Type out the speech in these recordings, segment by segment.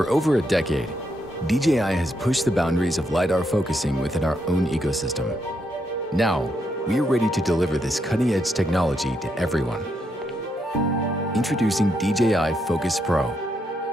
For over a decade, DJI has pushed the boundaries of LiDAR focusing within our own ecosystem. Now, we are ready to deliver this cutting-edge technology to everyone. Introducing DJI Focus Pro.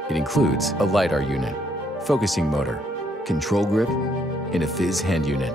It includes a LiDAR unit, focusing motor, control grip, and a FIZ hand unit.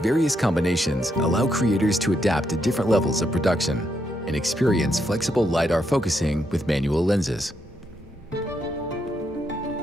Various combinations allow creators to adapt to different levels of production and experience flexible LiDAR focusing with manual lenses.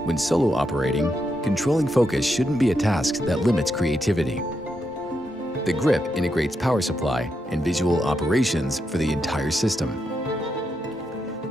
When solo operating, controlling focus shouldn't be a task that limits creativity. The grip integrates power supply and visual operations for the entire system.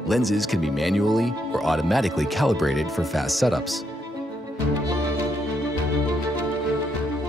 Lenses can be manually or automatically calibrated for fast setups.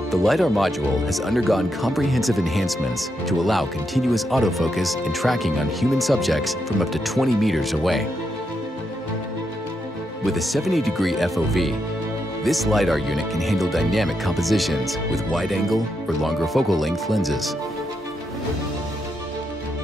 The LiDAR module has undergone comprehensive enhancements to allow continuous autofocus and tracking on human subjects from up to 20 meters away. With a 70 degree FOV, this LiDAR unit can handle dynamic compositions with wide-angle or longer focal length lenses.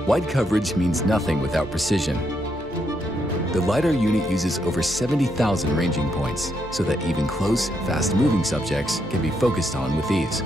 Wide coverage means nothing without precision. The LiDAR unit uses over 70,000 ranging points so that even close, fast-moving subjects can be focused on with ease.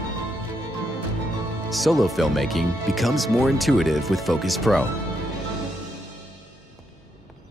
Solo filmmaking becomes more intuitive with Focus Pro.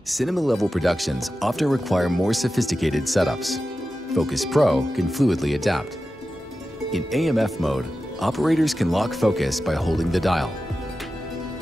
Cinema-level productions often require more sophisticated setups. Focus Pro can fluidly adapt. In AMF mode, operators can lock focus by holding the dial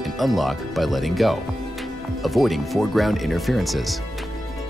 and unlock by letting go, avoiding foreground interferences.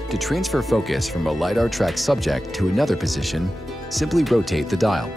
To transfer focus from a LiDAR track subject to another position, simply rotate the dial.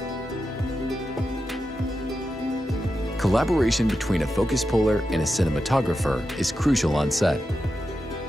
Collaboration between a focus puller and a cinematographer is crucial on set.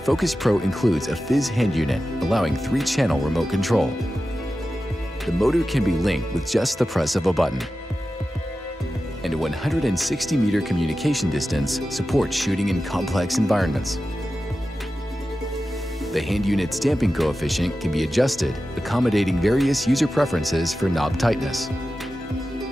Focus Pro includes a FIZ hand unit, allowing three-channel remote control. The motor can be linked with just the press of a button. And a 160-meter communication distance supports shooting in complex environments. The hand unit's damping coefficient can be adjusted, accommodating various user preferences for knob tightness.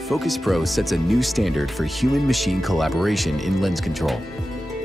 Focus Pro sets a new standard for human-machine collaboration in lens control.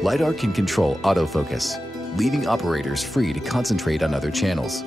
LiDAR can control autofocus, leaving operators free to concentrate on other channels.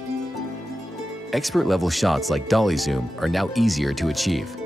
Expert-level shots like dolly zoom are now easier to achieve.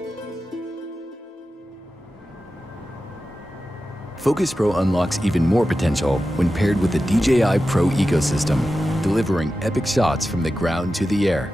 Focus Pro unlocks even more potential when paired with the DJI Pro ecosystem, delivering epic shots from the ground to the air.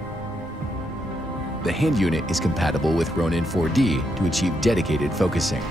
The hand unit is compatible with Ronin 4D to achieve dedicated focusing.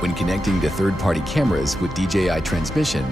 When connecting to third-party cameras with DJI transmission,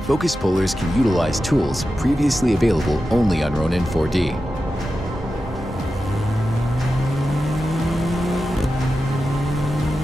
focus pullers can utilize tools previously available only on Ronin 4D.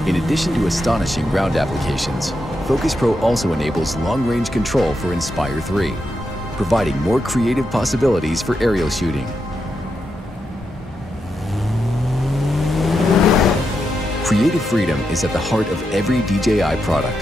In addition to astonishing ground applications, Focus Pro also enables long-range control for Inspire 3, providing more creative possibilities for aerial shooting. Creative freedom is at the heart of every DJI product.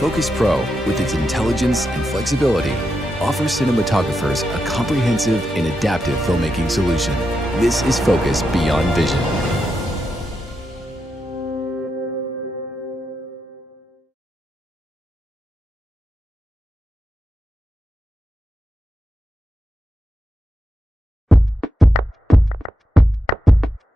Focus Pro, with its intelligence and flexibility, offers cinematographers a comprehensive and adaptive filmmaking solution. This is Focus Beyond Vision.